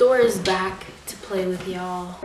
Dora's back to play with y'all.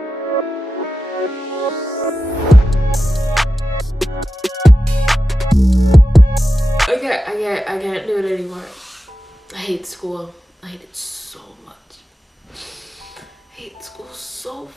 I can't, I can't, I can't do it anymore. I hate school. I hate it so much. I hate school so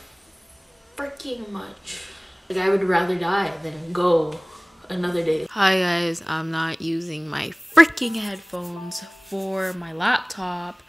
freaking much. Like I would rather die than go another day. Hi guys, I'm not using my freaking headphones for my laptop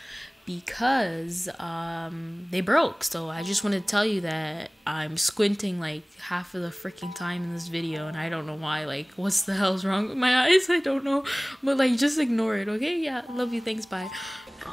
because um, they broke. So I just wanted to tell you that I'm squinting like half of the freaking time in this video and I don't know why. Like, what's the hell's wrong with my eyes? I don't know. But like, just ignore it, okay? Yeah, love you. Thanks, bye.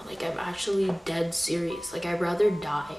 Like, I'm actually dead serious. Like, I'd rather die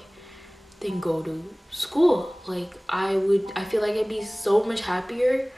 than go to school. Like, I would, I feel like I'd be so much happier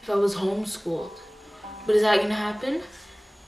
if I was homeschooled. But is that gonna happen?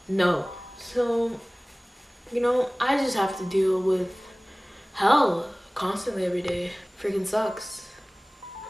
No. So you know, I just have to deal with hell constantly every day. Freaking sucks.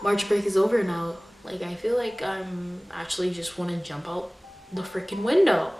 March break is over now. Like, I feel like I'm actually just want to jump out the freaking window.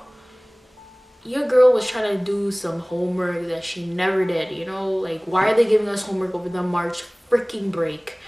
Your girl was trying to do some homework that she never did, you know? Like, why are they giving us homework over the March freaking break?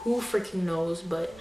Who freaking knows? But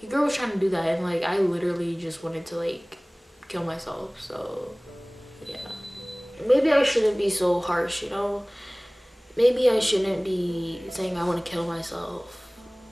your girl was trying to do that, and like, I literally just wanted to, like, kill myself. So, yeah maybe I shouldn't be so harsh, you know? Maybe I shouldn't be saying I want to kill myself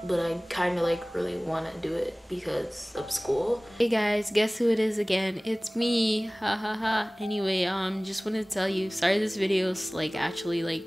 but I kind of like really want to do it because of school. Hey guys, guess who it is again? It's me. Ha ha ha. Anyway, um just wanted to tell you, sorry this video's like actually like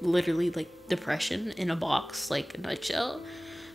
literally like depression in a box, like a nutshell.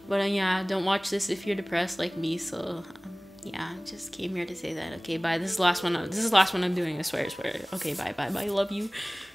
But uh, yeah, don't watch this if you're depressed like me, so um, yeah, just came here to say that. Okay, bye. This is the last one. This is the last one I'm doing. I swear, I swear. Okay, bye, bye, bye. Love you.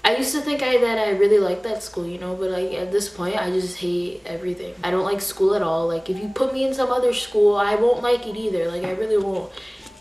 I used to think I that I really liked that school, you know, but like at this point, I just hate everything. I don't like school at all. Like if you put me in some other school, I won't like it either. Like I really won't.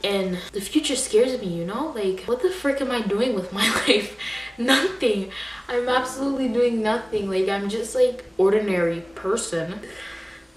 And the future scares me, you know? Like, what the frick am I doing with my life? nothing. I'm absolutely doing nothing. Like, I'm just like ordinary person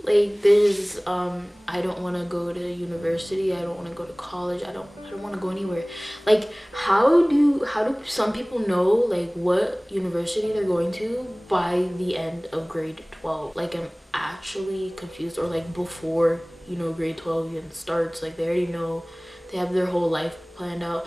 like there's um i don't want to go to university i don't want to go to college i don't i don't want to go anywhere. Like how do how do some people know like what university they're going to by the end of grade 12 like i'm actually confused or like before you know grade 12 even starts like they already know they have their whole life planned out.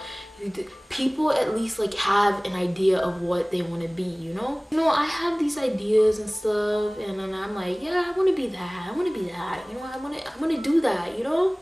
People at least like have an idea of what they want to be you know? You know i have these ideas and stuff and then i'm like yeah i want to be that i want to be that you know i want to i want to do that you know?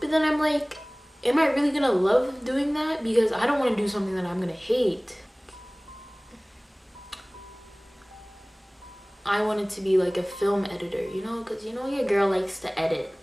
But then i'm like am i really gonna love doing that? Because i don't want to do something that i'm gonna hate. I wanted to be like a film editor you know? Because you know your girl likes to edit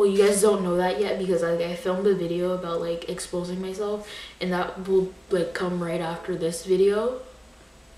well you guys don't know that yet because like i filmed a video about like exposing myself and that will like come right after this video.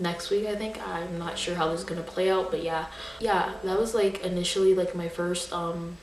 Next week i think. I'm not sure how this is gonna play out but yeah. Yeah that was like initially like my first um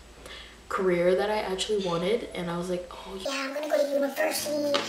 career that i actually wanted and i was like oh yeah. I'm gonna go to university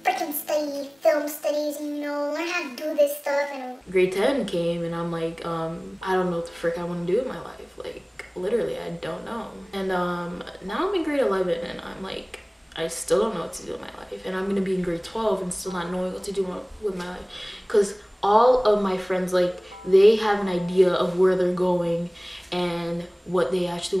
freaking study film studies you know learn how to do this stuff and grade 10 came and i'm like um i don't know what the frick i want to do in my life like literally i don't know. And um now i'm in grade 11 and i'm like i still don't know what to do with my life. And i'm gonna be in grade 12 and still not knowing what to do with my life. Because all of my friends like they have an idea of where they're going and what they actually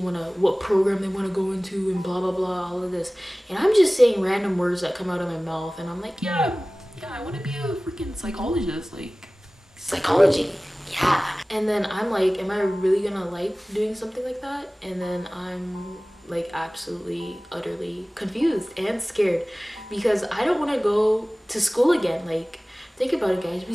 want to what program they want to go into and blah blah blah all of this. And i'm just saying random words that come out of my mouth and i'm like yeah yeah i want to be a freaking psychologist like psychology. Yeah. And then i'm like am i really gonna like doing something like that? And then i'm like absolutely utterly confused and scared because i don't want to go to school again. Like think about it guys. We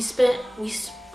spent we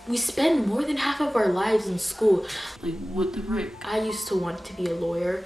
we spend more than half of our lives in school. Like what the frick? I used to want to be a lawyer.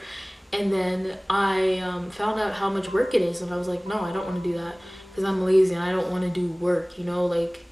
And then i um, found out how much work it is and i was like no i don't want to do that because i'm lazy and i don't want to do work you know? Like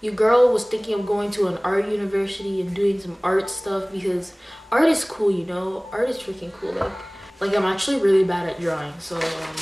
your girl was thinking of going to an art university and doing some art stuff because art is cool, you know? Art is freaking cool. Like, like I'm actually really bad at drawing. So, um,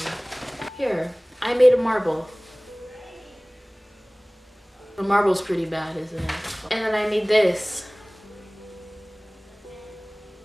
here, I made a marble. The marble's pretty bad, isn't it? And then I made this.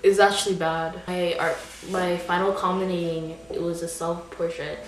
It's actually bad. My art, my final culminating, it was a self-portrait.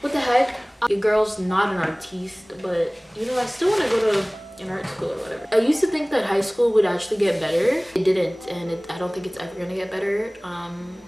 What the heck? Your girl's not an artiste, but you know, I still want to go to an art school or whatever. I used to think that high school would actually get better. It didn't, and it, I don't think it's ever gonna get better. Um,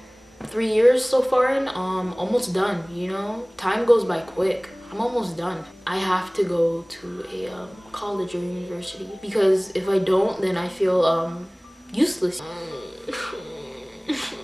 three years so far and um, almost done, you know? Time goes by quick. I'm almost done. I have to go to a um, college or university because if I don't, then I feel um, useless.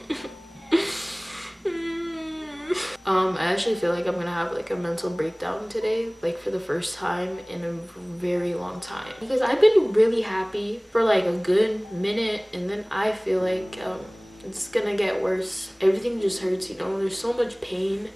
Um, I actually feel like I'm gonna have like a mental breakdown today, like for the first time in a very long time. Because I've been really happy for like a good minute and then I feel like um, it's gonna get worse. Everything just hurts, you know, there's so much pain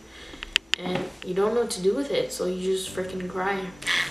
and you don't know what to do with it so you just freaking cry.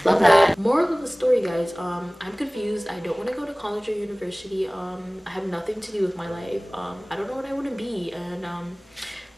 Love that. moral of the story guys um i'm confused. I don't want to go to college or university. Um i have nothing to do with my life. Um i don't know what i want to be and um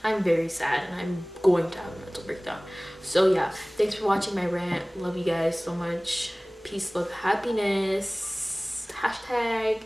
i'm very sad and i'm going to have a mental breakdown. So yeah thanks for watching my rant. Love you guys so much. Peace love happiness. Hashtag